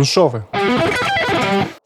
Ну що ви?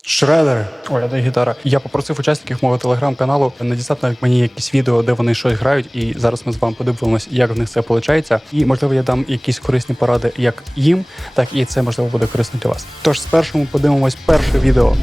Шредери. Оля, де гітара. Я попросив учасників мого телеграм-каналу надіслати мені якісь відео, де вони щось грають, і зараз ми з вами подивимось, як в них це виходить. І можливо я дам якісь корисні поради як їм, так і це можливо буде корисно для вас. Тож спершу ми подивимось перше відео.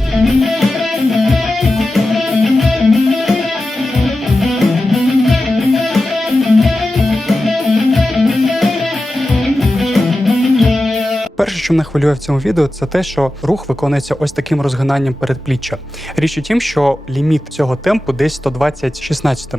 Перше, що мене хвилює в цьому відео, це те, що рух виконується ось таким розгинанням передпліччя. Річ у тім, що ліміт цього темпу десь 120 16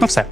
Ну все.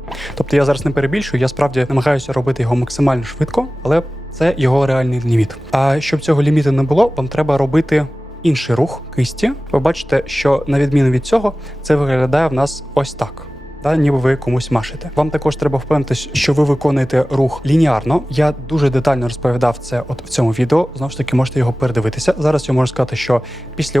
Тобто я зараз не перебільшую, я справді намагаюся робити його максимально швидко, але це його реальний ліміт. А щоб цього ліміту не було, вам треба робити інший рух кисті. Ви бачите, що на відміну від цього, це виглядає в нас ось так. Та ніби ви комусь машете. Вам також треба впевнитись, що ви виконуєте рух лініарно. Я дуже детально розповідав це от в цьому відео. Знову ж таки, можете його передивитися. Зараз я можу сказати, що після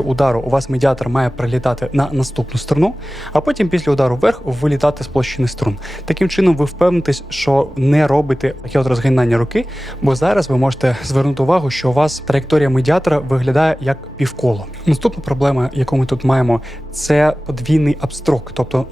удару у вас медіатор має прилітати на наступну струну, а потім після удару вверх вилітати з площини струн. Таким чином, ви впевнитесь, що не робите таке от розгинання руки, бо зараз ви можете звернути увагу, що у вас траєкторія медіатора виглядає як півколо. Наступна проблема, яку ми тут маємо, це подвійний абстрок, тобто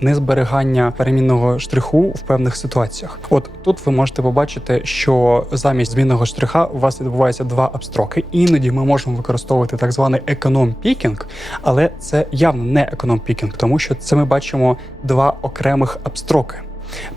незберігання перемінного штриху в певних ситуаціях. От тут ви можете побачити, що замість змінного штриха у вас відбувається два абстроки. Іноді ми можемо використовувати так званий економ-пікінг, але це явно не економ-пікінг, тому що це ми бачимо два окремих абстроки.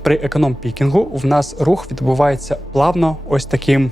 При економ-пікінгу в нас рух відбувається плавно, ось таким,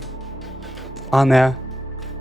а не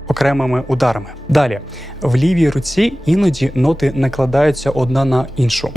окремими ударами. Далі в лівій руці іноді ноти накладаються одна на іншу.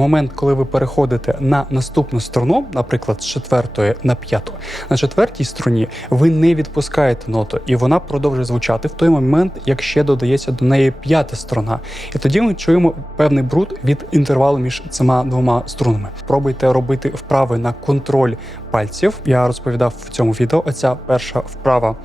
Момент, коли ви переходите на наступну струну, наприклад, з четвертої на п'яту, на четвертій струні ви не відпускаєте ноту, і вона продовжує звучати в той момент, як ще додається до неї п'ята струна. І тоді ми чуємо певний бруд від інтервалу між цими двома струнами. Пробуйте робити вправи на контроль пальців. Я розповідав в цьому відео. Оця перша вправа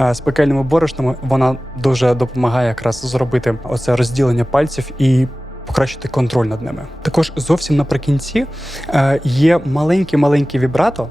е, з пекельними борошнами вона дуже допомагає якраз зробити оце розділення пальців і покращити контроль над ними. Також зовсім наприкінці е, є маленький-маленький вібрато.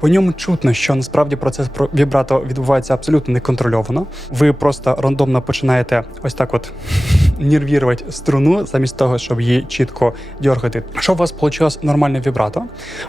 По ньому чутно, що насправді процес про- вібрато відбувається абсолютно неконтрольовано. Ви просто рандомно починаєте ось так от нервірувати струну, замість того, щоб її чітко дергати. Щоб у вас вийшло нормальне вібрато,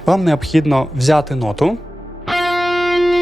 вам необхідно взяти ноту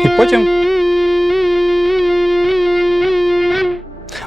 і потім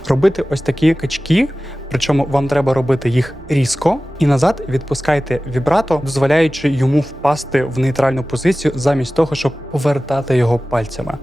робити ось такі качки, причому вам треба робити їх різко і назад відпускайте вібрато, дозволяючи йому впасти в нейтральну позицію замість того, щоб повертати його пальцями.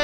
У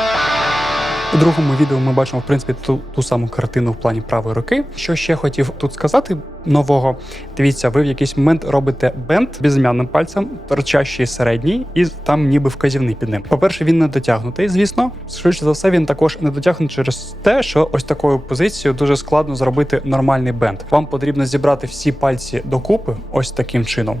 другому відео ми бачимо в принципі ту, ту саму картину в плані правої руки. Що ще хотів тут сказати нового? Дивіться, ви в якийсь момент робите бенд безім'янним пальцем, торчащий середній, і там ніби вказівний під ним. По-перше, він не дотягнутий, звісно. Швидше за все, він також не дотягнутий через те, що ось такою позицією дуже складно зробити нормальний бенд. Вам потрібно зібрати всі пальці докупи, ось таким чином.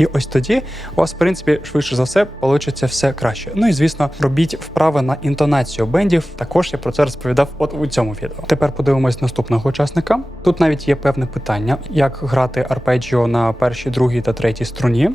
І ось тоді у вас, в принципі, швидше за все, вийде все краще. Ну і звісно, робіть вправи на інтонацію бендів. Також я про це розповідав от у цьому відео. Тепер подивимось наступного учасника. Тут навіть є певне питання, як грати арпеджіо на першій, другій та третій струні.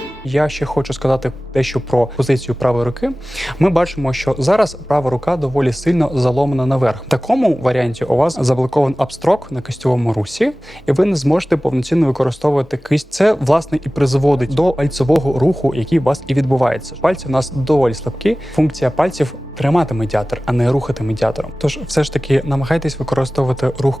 Я ще хочу сказати дещо про позицію правої руки. Ми бачимо, що зараз права рука доволі сильно заломана наверх. В такому варіанті у вас заблокований абстрок на кистьовому русі, і ви не зможете повноцінно використовувати кисть. Це власне і призводить до пальцевого руху, який у вас і відбувається. Пальці у нас доволі слабкі. Функція пальців тримати медіатор, а не рухати медіатором. Тож, все ж таки, намагайтесь використовувати рух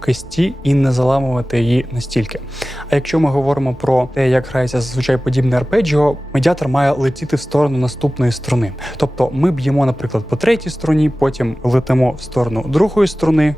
кисті і не заламувати її настільки. А якщо ми говоримо про те, як грається зазвичай подібне арпеджіо, медіатор має летіти в сторону наступної струни. Тобто ми б'ємо, наприклад, по третій струні, потім летимо в сторону другої струни,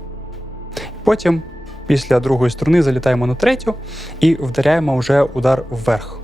потім після другої струни залітаємо на третю і вдаряємо вже удар вверх.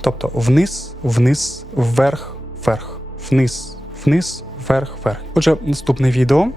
Тобто вниз, вниз, вверх, вверх, вниз, вниз, вверх, вверх. Отже, наступне відео.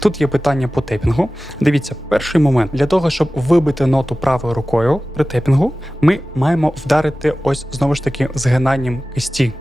Тут є питання по тепінгу. Дивіться, перший момент для того, щоб вибити ноту правою рукою при тепінгу, ми маємо вдарити ось знову ж таки згинанням кисті.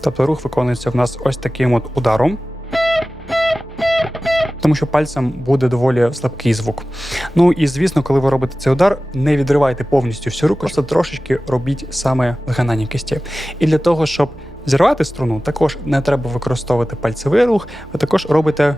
Тобто рух виконується в нас ось таким от ударом. Тому що пальцем буде доволі слабкий звук. Ну і звісно, коли ви робите цей удар, не відривайте повністю всю руку, просто трошечки робіть саме згинання кисті. І для того, щоб зірвати струну, також не треба використовувати пальцевий рух, ви також робите.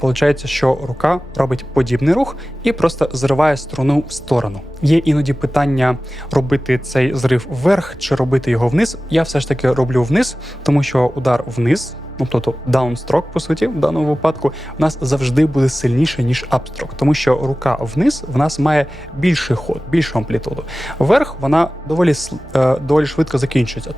Получається, що рука робить подібний рух і просто зриває струну в сторону. Є іноді питання робити цей зрив вверх чи робити його вниз. Я все ж таки роблю вниз, тому що удар вниз. Ну, тобто даунстрок, по суті, в даному випадку, у нас завжди буде сильніше, ніж апстрок, тому що рука вниз в нас має більший ход, більшу амплітуду. Вверх вона доволі е, доволі швидко закінчується.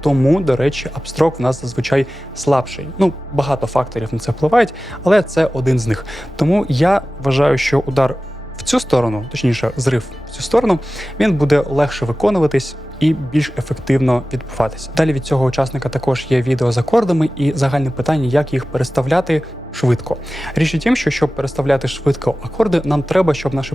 Тому, до речі, апстрок в нас зазвичай слабший. Ну, багато факторів на це впливають, але це один з них. Тому я вважаю, що удар в цю сторону, точніше, зрив в цю сторону, він буде легше виконуватись і більш ефективно відбуватися. Далі від цього учасника також є відео з акордами і загальне питання, як їх переставляти швидко. Річ у тім, що щоб переставляти швидко акорди, нам треба, щоб наші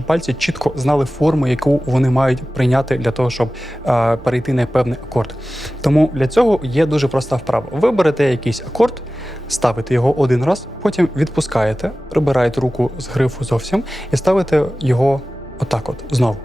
пальці чітко знали форму, яку вони мають прийняти для того, щоб е, перейти на певний акорд. Тому для цього є дуже проста вправа. Ви берете якийсь акорд, ставите його один раз, потім відпускаєте, прибираєте руку з грифу зовсім і ставите його. Отак, от знову.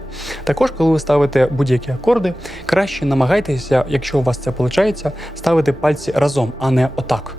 Також, коли ви ставите будь-які акорди, краще намагайтеся, якщо у вас це виходить, ставити пальці разом, а не отак.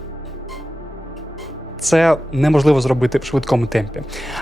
Це неможливо зробити в швидкому темпі.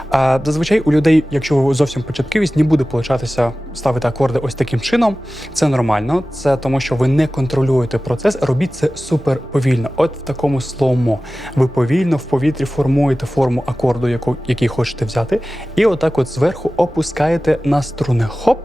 А зазвичай у людей, якщо ви зовсім початківість, не буде получатися ставити акорди ось таким чином. Це нормально, це тому, що ви не контролюєте процес. Робіть це супер повільно. От в такому слоумо. Ви повільно в повітрі формуєте форму акорду, яку який хочете взяти, і отак, от зверху опускаєте на струни. Хоп.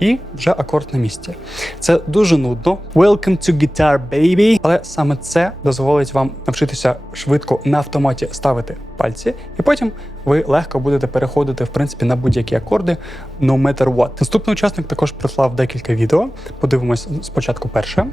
І вже акорд на місці. Це дуже нудно. Welcome to guitar, baby! Але саме це дозволить вам навчитися швидко на автоматі ставити пальці, і потім ви легко будете переходити в принципі на будь-які акорди, no matter what. Наступний учасник також прислав декілька відео. Подивимось спочатку перше.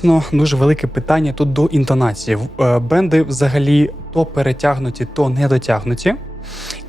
Звісно, дуже велике питання тут до інтонації. Е, Бенди взагалі то перетягнуті, то недотягнуті.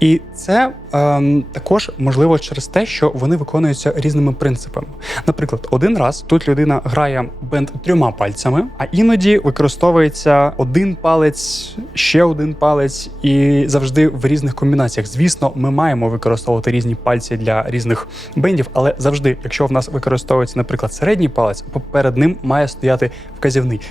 І це ем, також можливо через те, що вони виконуються різними принципами. Наприклад, один раз тут людина грає бенд трьома пальцями, а іноді використовується один палець, ще один палець, і завжди в різних комбінаціях. Звісно, ми маємо використовувати різні пальці для різних бендів, але завжди, якщо в нас використовується, наприклад, середній палець, перед ним має стояти вказівний.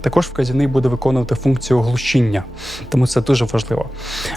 Також вказівний буде виконувати функцію глушіння, тому це дуже важливо.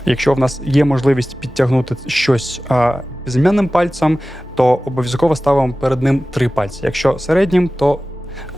Якщо в нас є можливість підтягнути щось а, безім'янним пальцем, то обов'язково ставимо перед ним три пальці. Якщо середнім, то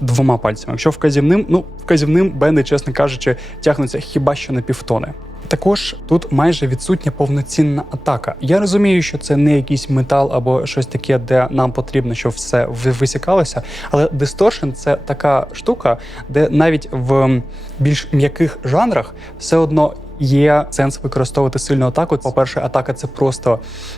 двома пальцями. Якщо вказівним, ну вказівним бенди, чесно кажучи, тягнуться хіба що на півтони. Також тут майже відсутня повноцінна атака. Я розумію, що це не якийсь метал або щось таке, де нам потрібно, щоб все ви- висікалося. Але дисторшн це така штука, де навіть в більш м'яких жанрах все одно. Є сенс використовувати сильну атаку. По-перше, атака це просто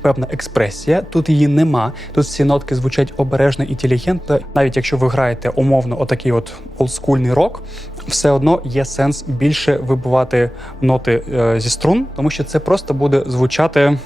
певна експресія. Тут її нема. Тут всі нотки звучать обережно і інтелігентно. Навіть якщо ви граєте умовно отакий от олдскульний рок, все одно є сенс більше вибивати ноти е, зі струн, тому що це просто буде звучати.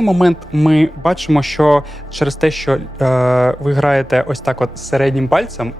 Цей момент ми бачимо, що через те, що е, ви граєте ось так, от середнім пальцем.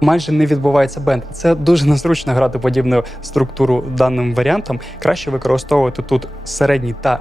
Майже не відбувається бенд. Це дуже незручно грати подібну структуру даним варіантом. Краще використовувати тут середній та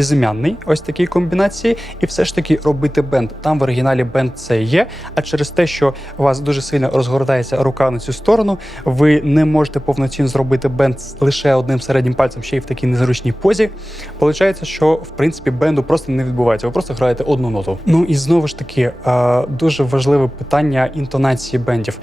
безім'янний, ось такій комбінації, і все ж таки робити бенд. Там в оригіналі бенд це є. А через те, що у вас дуже сильно розгортається рука на цю сторону, ви не можете повноцінно зробити бенд лише одним середнім пальцем, ще й в такій незручній позі. Получається, що в принципі бенду просто не відбувається. Ви просто граєте одну ноту. Ну і знову ж таки, е, дуже важливе питання інтонації бендів.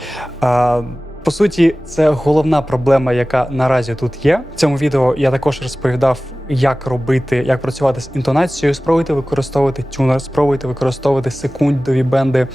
По суті, це головна проблема, яка наразі тут є. В цьому відео я також розповідав, як робити, як працювати з інтонацією. Спробуйте використовувати тюнер, спробуйте використовувати секундові бенди,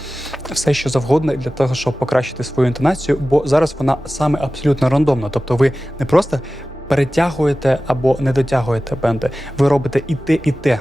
все що завгодно для того, щоб покращити свою інтонацію. Бо зараз вона саме абсолютно рандомна. Тобто, ви не просто перетягуєте або не дотягуєте бенди, ви робите і те, і те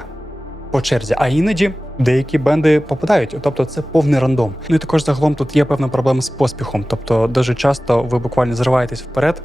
по черзі, а іноді деякі бенди попадають, тобто це повний рандом. Ну і також загалом тут є певна проблема з поспіхом. Тобто, дуже часто ви буквально зриваєтесь вперед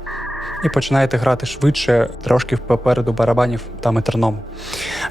і починаєте грати швидше, трошки попереду барабанів та метроному.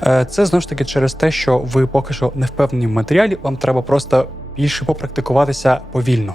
Е, Це знову ж таки через те, що ви поки що не впевнені в матеріалі, вам треба просто більше попрактикуватися повільно.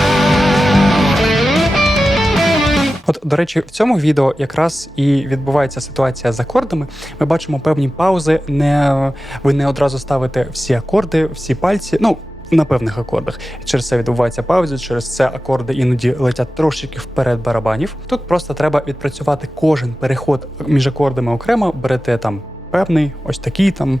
От, до речі, в цьому відео якраз і відбувається ситуація з акордами. Ми бачимо певні паузи. Не ви не одразу ставите всі акорди, всі пальці. Ну. На певних акордах через це відбувається паузи, через це акорди іноді летять трошечки вперед барабанів. Тут просто треба відпрацювати кожен переход між акордами окремо. Берете там певний, ось такий там,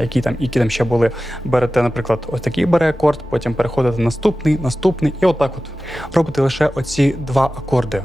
які там, які там ще були. Берете, наприклад, ось такий бере акорд, потім переходите на наступний, наступний, і отак от робите лише оці два акорди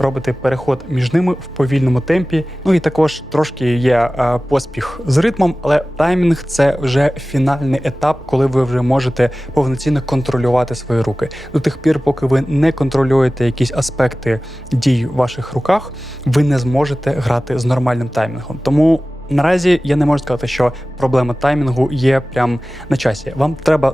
робите переход між ними в повільному темпі. Ну і також трошки є е, поспіх з ритмом, але таймінг це вже фінальний етап, коли ви вже можете повноцінно контролювати свої руки. До тих пір, поки ви не контролюєте якісь аспекти дій в ваших руках, ви не зможете грати з нормальним таймінгом. Тому Наразі я не можу сказати, що проблема таймінгу є прям на часі. Вам треба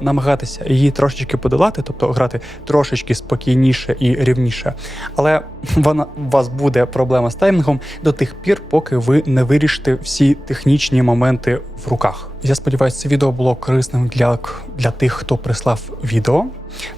намагатися її трошечки подолати, тобто грати трошечки спокійніше і рівніше. Але вона у вас буде проблема з таймінгом до тих пір, поки ви не вирішите всі технічні моменти в руках. Я сподіваюся, це відео було корисним для, для тих, хто прислав відео,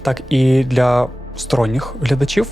так і для сторонніх глядачів.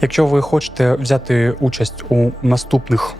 Якщо ви хочете взяти участь у наступних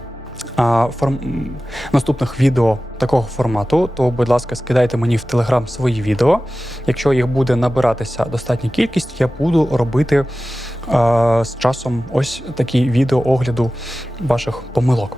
форм... наступних відео такого формату, то, будь ласка, скидайте мені в Телеграм свої відео. Якщо їх буде набиратися достатня кількість, я буду робити а, з часом ось такі відео огляду ваших помилок.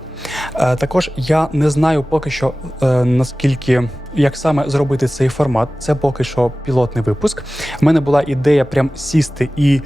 Е, Також я не знаю поки що е, наскільки як саме зробити цей формат. Це поки що пілотний випуск. У мене була ідея прям сісти і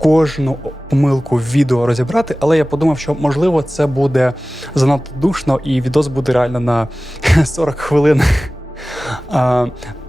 кожну помилку в відео розібрати, але я подумав, що можливо це буде занадто душно, і відос буде реально на 40 хвилин.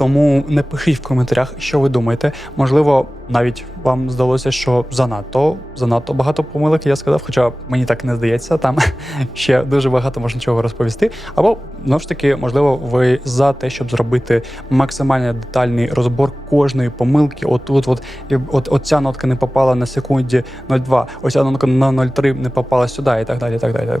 Тому не пишіть в коментарях, що ви думаєте. Можливо, навіть вам здалося, що занадто занадто багато помилок я сказав, хоча мені так не здається, там ще дуже багато можна чого розповісти. Або знову ж таки, можливо, ви за те, щоб зробити максимально детальний розбор кожної помилки. Отут, от, і от, от ця нотка не попала на секунді 0,2, ось ця нотка на 0,3 не попала сюди, і так далі. і так далі, і так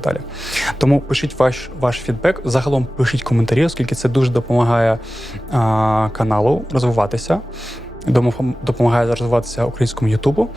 далі. Тому пишіть ваш ваш фідбек. Загалом пишіть коментарі, оскільки це дуже допомагає каналу розвиватися. Допомагає розвиватися українському Ютубу.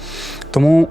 Тому е,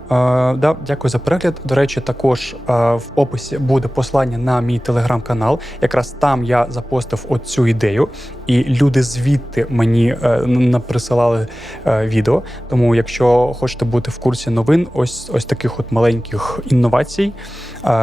да, дякую за перегляд. До речі, також е, в описі буде послання на мій телеграм-канал. Якраз там я запостив оцю ідею, і люди звідти мені е, наприсилали відео. Тому, якщо хочете бути в курсі новин, ось ось таких от маленьких інновацій,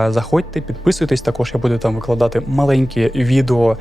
заходьте, підписуйтесь. Також я буду там викладати маленькі відео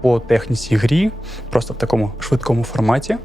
по техніці грі, просто в такому швидкому форматі.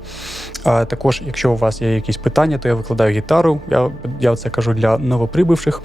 Також, якщо у вас є якісь питання, то я викладаю гітару. Я, я це кажу для новоприбивших.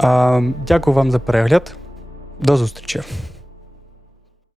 Е, Дякую вам за перегляд. До зустрічі.